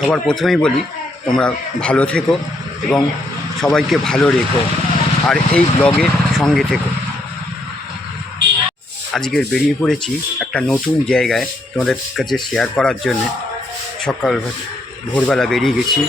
সবার প্রথমেই বলি, তোমরা ভালো থেকো এবং সবাইকে ভালো রেখো আর এই ব্লগে সঙ্গে থেকো। আজকের বেরিয়ে পড়েছি একটা নতুন জায়গায় তোমাদের কাছে শেয়ার করার জন্য। সকাল ভোরবেলা বেরিয়ে গেছি।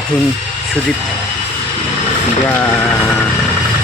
এখন সুদীপ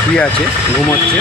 শুয়ে আছে, ঘুমোচ্ছে।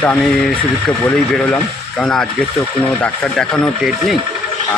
তো আমি সুদীপকে বলেই বেরোলাম। কারণ আজকে তো কোনো ডাক্তার দেখানোর ডেট নেই।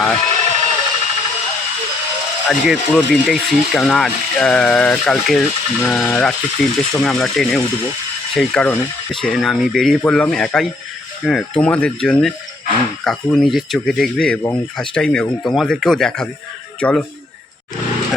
আর আজকে পুরো দিনটাই ফ্রি কেননা আজ কালকের রাত্রি তিনটের সময় আমরা ট্রেনে উঠবো সেই কারণে। সে আমি বেরিয়ে পড়লাম একাই হ্যাঁ তোমাদের জন্যে। কাকু নিজের চোখে দেখবে এবং ফার্স্ট টাইম এবং তোমাদেরকেও দেখাবে। চলো,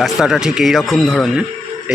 রাস্তাটা ঠিক এই রকম ধরনের,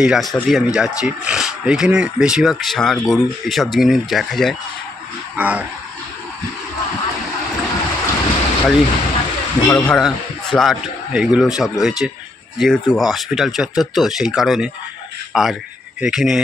এই রাস্তা দিয়ে আমি যাচ্ছি। এইখানে বেশিরভাগ ষাঁড়, গরু এইসব জিনিস দেখা যায়। আর খালি ঘর ভাড়া ফ্ল্যাট এইগুলো সব রয়েছে। যেহেতু হসপিটাল চত্বর তো সেই কারণে। আর এখানে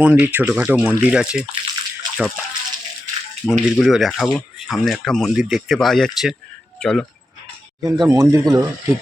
মন্দির, ছোটোখাটো মন্দির আছে। সব মন্দিরগুলিও দেখাবো। সামনে একটা মন্দির দেখতে পাওয়া যাচ্ছে। চলো। এখানকার মন্দিরগুলো ঠিক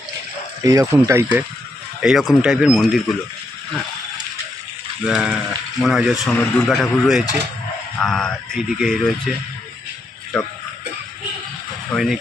এইরকম টাইপের এইরকম টাইপের মন্দিরগুলো। হ্যাঁ মনে হয় যে সঙ্গে দুর্গা ঠাকুর রয়েছে। আর এইদিকে রয়েছে সব সৈনিক।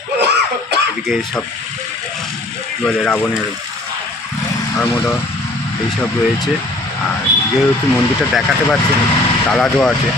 এদিকে সব বলে রাবণের ধর্মটা এইসব রয়েছে। আর যেহেতু মন্দিরটা দেখাতে পারছি না তালা দেওয়া আছে।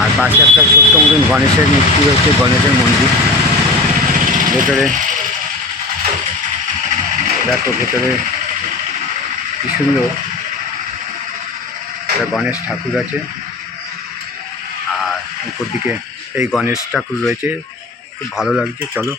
আর পাশে একটা ছোট্ট মতন গণেশের মূর্তি রয়েছে, গণেশের মন্দির। ভেতরে দেখো, ভেতরে কি সুন্দর একটা গণেশ ঠাকুর আছে। আর উপর দিকে এই গণেশ ঠাকুর রয়েছে। খুব ভালো লাগছে, চলো।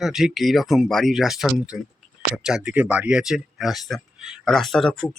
তা ঠিক এইরকম বাড়ির রাস্তার মতন। সব চারদিকে বাড়ি আছে রাস্তা। রাস্তাটা খুব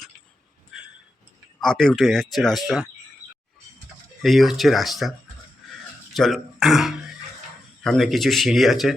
আপে উঠে যাচ্ছে রাস্তা। এই হচ্ছে রাস্তা। চলো, সামনে কিছু সিঁড়ি আছে।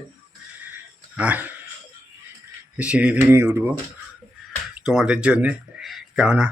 সিঁড়ি ভেঙে উঠবো তোমাদের জন্যে। কেননা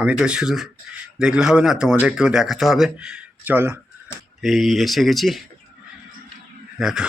আমি তো শুধু দেখলে হবে না, তোমাদেরকেও দেখাতে হবে। চলো, এই এসে গেছি। দেখো।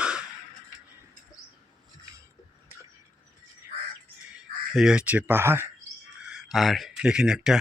এই হচ্ছে পাহাড়, আর এখানে একটা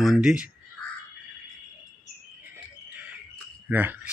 মন্দির।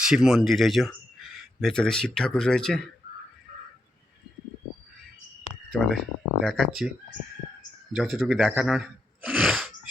শিব মন্দির এই যে, ভেতরে শিব ঠাকুর রয়েছে। তোমাদের দেখাচ্ছি, যতটুকু দেখানোর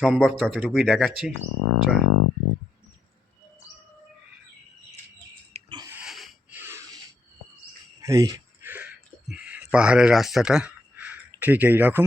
সম্ভব ততটুকুই দেখাচ্ছি। চল। এই পাহাড়ের রাস্তাটা ঠিক এই রকম।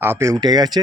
আপে উঠে গেছে।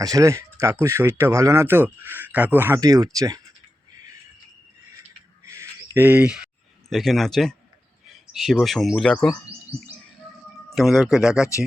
আসলে কাকুর শরীরটা ভালো না তো, কাকু হাঁপিয়ে উঠছে। এই এখানে আছে শিব শম্ভু, দেখো। তোমাদেরকে দেখাচ্ছি।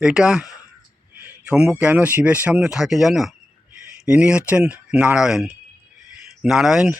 এটা শম্ভু কেন শিবের সামনে থাকে জানো? ইনি হচ্ছেন নারায়ণ। নারায়ণ,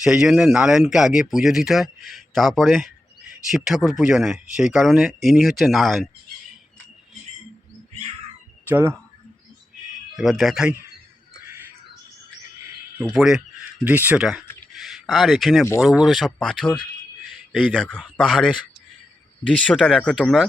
সেই জন্য নারায়ণকে আগে পুজো দিতে হয়। তারপরে শিব ঠাকুর পুজো নেয়, সেই কারণে ইনি হচ্ছে নারায়ণ। চলো, এবার দেখাই উপরে দৃশ্যটা। আর এখানে বড় বড় সব পাথর, এই দেখো পাহাড়ের দৃশ্যটা দেখো তোমরা।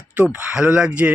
এত ভালো লাগছে,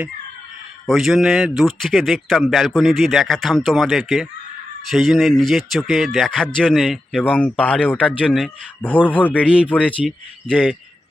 ওই জন্যে দূর থেকে দেখতাম, ব্যালকনি দিয়ে দেখাতাম তোমাদেরকে। সেই জন্যে নিজের চোখে দেখার জন্যে এবং পাহাড়ে ওঠার জন্যে ভোর ভোর বেরিয়েই পড়েছি যে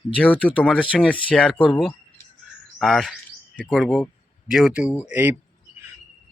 যেহেতু তোমাদের সঙ্গে শেয়ার করব আর করব যেহেতু এই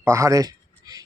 পাহাড়ে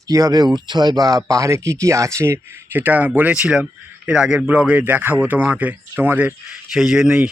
কীভাবে উঠতে হয় বা পাহাড়ে কি কি আছে সেটা বলেছিলাম, এর আগের ব্লগে দেখাবো তোমাকে, তোমাদের সেই জন্যেই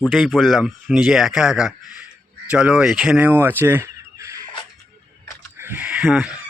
উঠেই পড়লাম, নিজে একা একা। চলো এখানেও আছে। হ্যাঁ।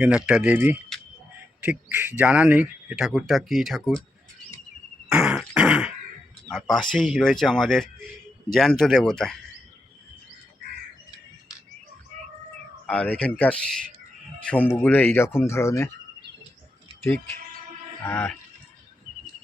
এখানে একটা দেবী। ঠিক জানা নেই এ ঠাকুরটা কী ঠাকুর। আর পাশেই রয়েছে আমাদের জ্যান্ত দেবতা। আর এখানকার শম্ভুগুলো এইরকম ধরনের। ঠিক, আর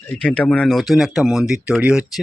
এইখানটা মনে হয় নতুন একটা মন্দির তৈরি হচ্ছে।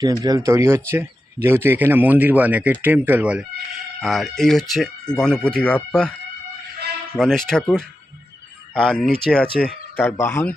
টেম্পল তৈরি হচ্ছে, যেহেতু এখানে মন্দির বলে একে টেম্পল বলে। আর এই হচ্ছে গণপতি বাপ্পা। গণেশ ঠাকুর, আর নিচে আছে তার বাহন,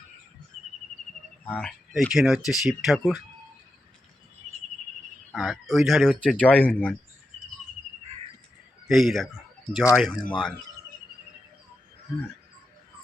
আর এইখানে হচ্ছে শিব ঠাকুর, আর ওই ধারে হচ্ছে জয় হনুমান। এই দেখো, জয় হনুমান। হ্যাঁ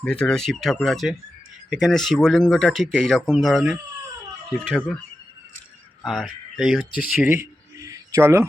ভেতরে শিব ঠাকুর আছে। এখানে শিবলিঙ্গটা ঠিক এই রকম ধরনের, শিব ঠাকুর। আর এই হচ্ছে সিঁড়ি। চলো,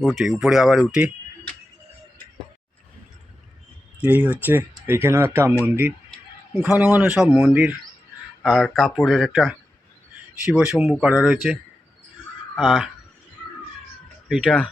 উঠি, উপরে আবার উঠি। এই হচ্ছে এইখানেও একটা মন্দির। ঘন ঘন সব মন্দির আর কাপড়ের একটা শিবশম্ভু করা রয়েছে। আর এটা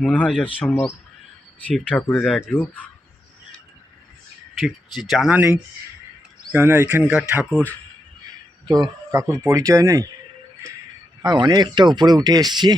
মনে হয় যত সম্ভব শিব ঠাকুরের এক রূপ। ঠিক জানা নেই, কেননা এখানকার ঠাকুর তো কাকুর পরিচয় নেই। আর অনেকটা উপরে উঠে এসছি।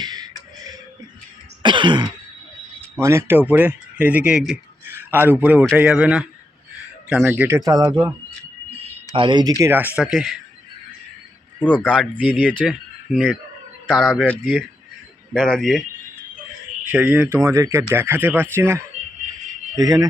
অনেকটা উপরে, এইদিকে আর উপরে ওঠা যাবে না। কেন গেটে তালা তো? আর এইদিকে রাস্তাকে পুরো গার্ড দিয়ে দিয়েছে নেট তারা বেড় দিয়ে, বেড়া দিয়ে। সেই জন্য তোমাদেরকে দেখাতে পাচ্ছি না এখানে।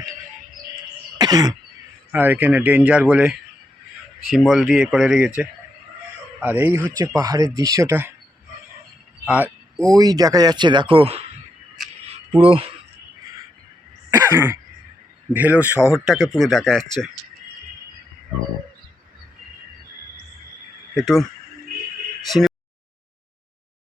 আর এখানে ডেঞ্জার বলে সিম্বল দিয়ে করে রেখেছে। আর এই হচ্ছে পাহাড়ের দৃশ্যটা। আর ওই দেখা যাচ্ছে, দেখো, পুরো ভেলোর শহরটাকে পুরো দেখা যাচ্ছে। একটু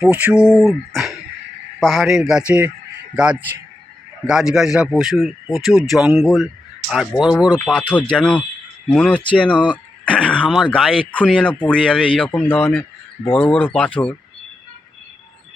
প্রচুর পাহাড়ের গাছে গাছ, গাছগাছরা প্রচুর প্রচুর জঙ্গল আর বড় বড় পাথর যেন মনে হচ্ছে যেন আমার গায়ে এক্ষুনি যেন পড়ে যাবে এইরকম ধরনের বড় বড় পাথর।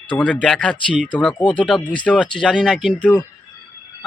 তোমাদের দেখাচ্ছি, তোমরা কতটা বুঝতে পারছ জানি না কিন্তু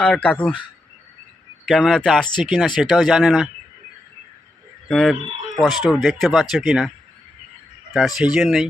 আর কাকু ক্যামেরাতে আসছে কি না সেটাও জানে না। তোমরা স্পষ্ট দেখতে পাচ্ছ কি না? তা সেই জন্যই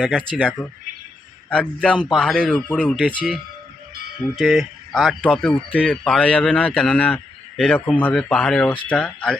দেখাচ্ছি, দেখো। একদম পাহাড়ের উপরে উঠেছি। উঠে আর টপে উঠতে পারা যাবে না, কেননা এরকমভাবে পাহাড়ের অবস্থা। আর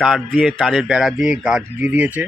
তার দিয়ে, তারের বেড়া দিয়ে গাছ দিয়ে দিয়েছে।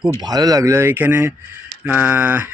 খুব ভালো লাগল এখানে।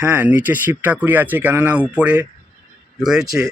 হ্যাঁ নিচে শিব ঠাকুরই আছে, কেননা উপরে রয়েছে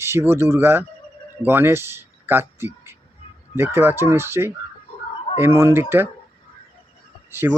শিব দুর্গা গণেশ, কার্তিক। দেখতে পাচ্ছ নিশ্চয়ই? এই মন্দিরটা শিব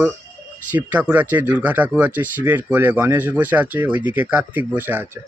শিব ঠাকুর আছে, দুর্গা ঠাকুর আছে, শিবের কোলে গণেশ বসে আছে, ওইদিকে কার্তিক বসে আছে।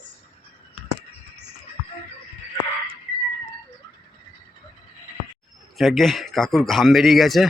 আগে কাকুর ঘাম বেরিয়ে গেছে,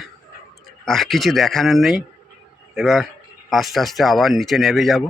আর কিছু দেখানোর নেই। এবার আস্তে আস্তে আবার নিচে নেমে যাব।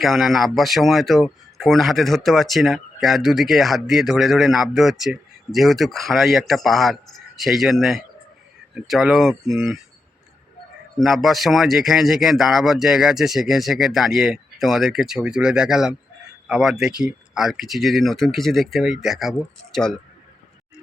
কেননা নামবার সময় তো ফোন হাতে ধরতে পারছি না কেন দুদিকে হাত দিয়ে ধরে ধরে নামতে হচ্ছে, যেহেতু খাড়াই একটা পাহাড়, সেই জন্যে চলো উম, নামবার সময় যেখানে যেখানে দাঁড়াবার জায়গা আছে সেখানে সেখানে দাঁড়িয়ে তোমাদেরকে ছবি তুলে দেখালাম। আবার দেখি আর কিছু যদি নতুন কিছু দেখতে পাই দেখাবো। চলো।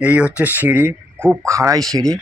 এই হচ্ছে সিঁড়ি খুব খাড়াই সিঁড়ি।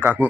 কাকু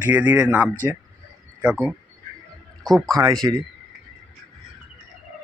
ধীরে ধীরে নামছে। কাকু খুব খাড়াই সিঁড়ি।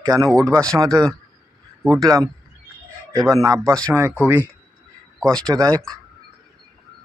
কেন উঠবার সময় তো উঠলাম। এবার নামবার সময় খুবই কষ্টদায়ক।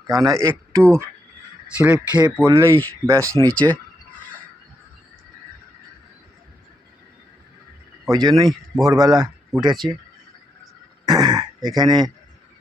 কেননা একটু স্লিপ খেয়ে পড়লেই ব্যাস নিচে। ওই জন্যই ভোরবেলা উঠেছি। এখানে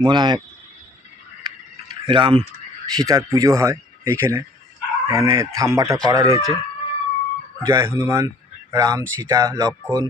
মনে হয় রাম সীতার পুজো হয় এইখানে। এখানে থাম্বাটা করা রয়েছে। জয় হনুমান, রাম সীতা, লক্ষণ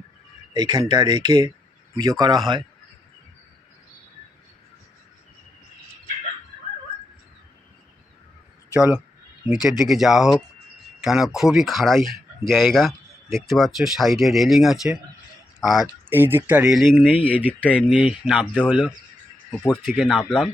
এইখানটা রেখে পুজো করা হয়। চলো, নিচের দিকে যাওয়া হোক। কেন, খুবই খাড়াই জায়গা। দেখতে পাচ্ছ, সাইডে রেলিং আছে। আর এই দিকটা রেলিং নেই, এই দিকটা এমনি নামতে হলো। উপর থেকে নামলাম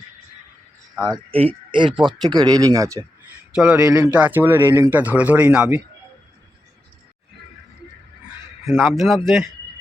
আর এই, এরপর থেকে রেলিং আছে। চলো, রেলিংটা আছে বলে রেলিংটা ধরে ধরেই নাবি। নাবতে নাবতে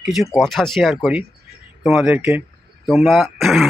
কিছু কথা শেয়ার করি তোমাদেরকে। তোমরা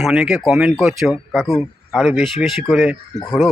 অনেকে কমেন্ট করছ, কাকু আরও বেশি বেশি করে ঘোরো।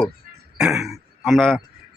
আমরা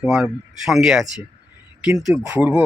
তোমার সঙ্গে আছি। কিন্তু ঘুরবো,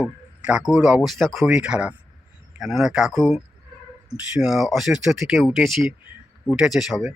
কাকুর অবস্থা খুবই খারাপ। কেননা কাকু অসুস্থ থেকে উঠেছি, উঠেছে সবে।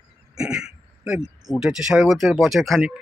উঠেছে সবে বলতে বছর খানিক।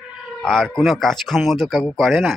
আর কোনো কাজকর্ম তো কাকু করে না।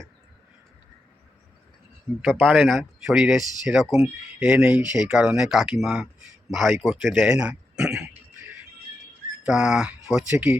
পারে না, শরীরে সেরকম এ নেই, সেই কারণে কাকিমা ভাই করতে দেয় না। তা হচ্ছে কি,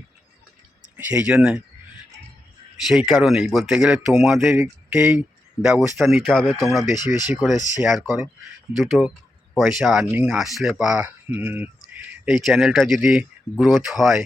সেই জন্যে সেই কারণেই। বলতে গেলে তোমাদেরকেই ব্যবস্থা নিতে হবে, তোমরা বেশি বেশি করে শেয়ার করো। দুটো পয়সা আর্নিং আসলে বা এই চ্যানেলটা যদি গ্রোথ হয়,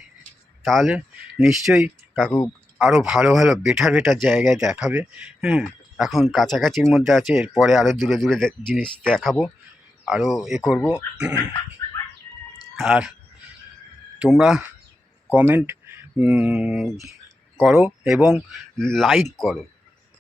তাহলে নিশ্চয়ই কাকু আরও ভালো ভালো বেটার বেটার জায়গায় দেখাবে। হ্যাঁ এখন কাছাকাছির মধ্যে আছে, এরপরে আরও দূরে দূরে জিনিস দেখাবো আরও এ করব। আর তোমরা কমেন্ট করো এবং লাইক করো।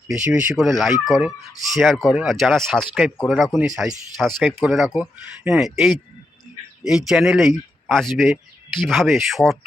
বেশি বেশি করে লাইক করো শেয়ার করো। আর যারা সাবস্ক্রাইব করে রাখো নি সাবস্ক্রাইব করে রাখো হ্যাঁ এই এই চ্যানেলেই আসবে কীভাবে শর্ট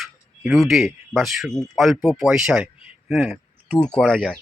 রুটে বা অল্প পয়সায় হ্যাঁ ট্যুর করা যায়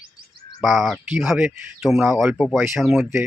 বা কীভাবে তোমরা অল্প পয়সার মধ্যে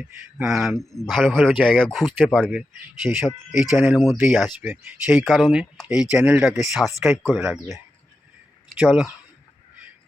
ভালো ভালো জায়গায় ঘুরতে পারবে, সেই সব এই চ্যানেলের মধ্যেই আসবে। সেই কারণে এই চ্যানেলটাকে সাবস্ক্রাইব করে রাখবে। চলো।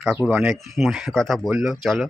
কাকুর অনেক মনের কথা বলল, চলো।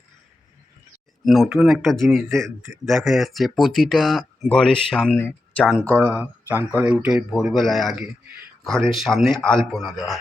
নতুন একটা জিনিস দেখা যাচ্ছে, প্রতিটা ঘরের সামনে চান করা, চান করে উঠে ভোরবেলায় আগে ঘরের সামনে আলপনা দেওয়া।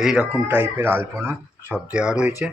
এই- রকম টাইপের আলপনা সব দেওয়া রয়েছে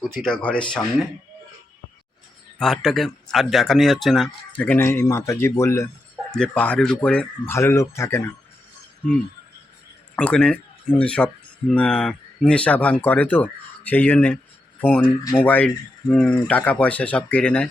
প্রতিটা ঘরের সামনে। পাহাড়টাকে আর দেখানো যাচ্ছে না। এখানে এই মাতাজি বললেন যে, পাহাড়ের উপরে ভালো লোক থাকে না। হুম। ওখানে সব নেশা ভাঙ করে তো, সেই জন্যে ফোন মোবাইল টাকা পয়সা সব কেড়ে নেয়,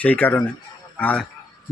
সেই কারণে। আর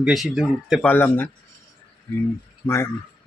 বেশি দূর উঠতে পারলাম না।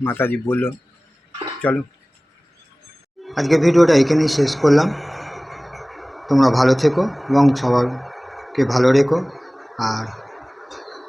মাতাজি বলল, চলো। আজকে ভিডিওটা এখানেই শেষ করলাম। তোমরা ভালো থেকো এবং সবারকে ভালো রেখো। আর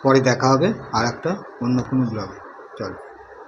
পরে দেখা হবে আর একটা অন্য কোনো ব্লগে চলো।